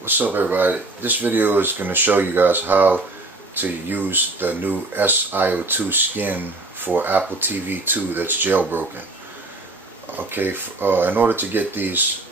What's up everybody? This video is going to show you guys how to use the new SIO2 skin for Apple TV 2 that's jailbroken. Okay, uh, in order to get these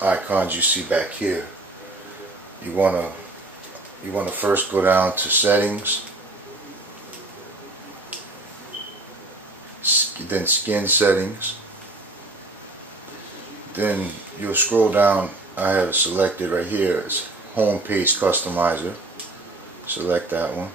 icons you see back here, you want to you want to first go down to settings, then skin settings, then you'll scroll down I have selected right here is home page customizer. Select that one.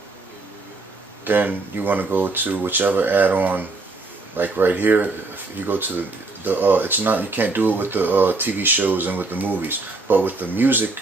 Then you want to go to whichever add-on like right here if you go to the, the uh, it's not you can't do it with the uh, TV shows and with the movies but with the music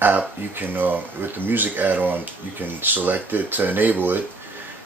app you can uh, with the music add-on you can select it to enable it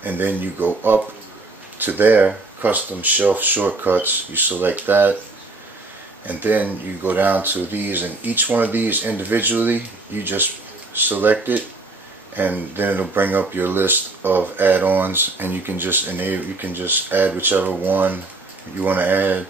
and then you go up to there custom shelf shortcuts you select that and then you go down to these and each one of these individually you just select it and then it'll bring up your list of add-ons and you can just enable you can just add whichever one you want to add.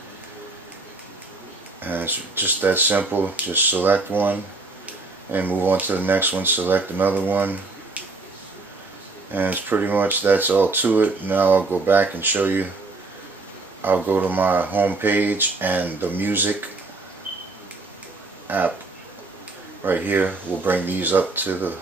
And it's just that simple just select one and move on to the next one select another one. And it's pretty much that's all to it. Now I'll go back and show you I'll go to my home page and the music app right here will bring these up to the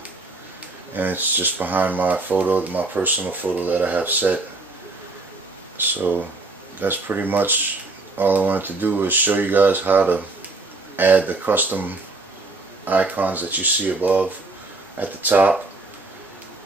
and it's just behind my photo my personal photo that I have set. So that's pretty much all I wanted to do is show you guys how to add the custom icons that you see above at the top.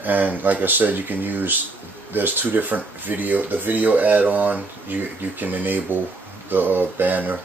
And like I said you can use there's two different video the video add-on you you can enable the uh, banner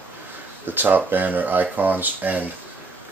the top banner icons and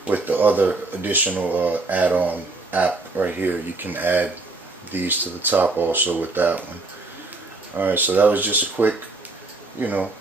with the other additional uh, add-on app right here you can add these to the top also with that one. Alright so that was just a quick you know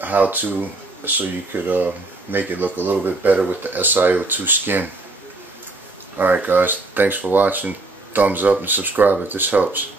how to so you could uh, make it look a little bit better with the SIO2 skin. Alright guys thanks for watching. Thumbs up and subscribe if this helps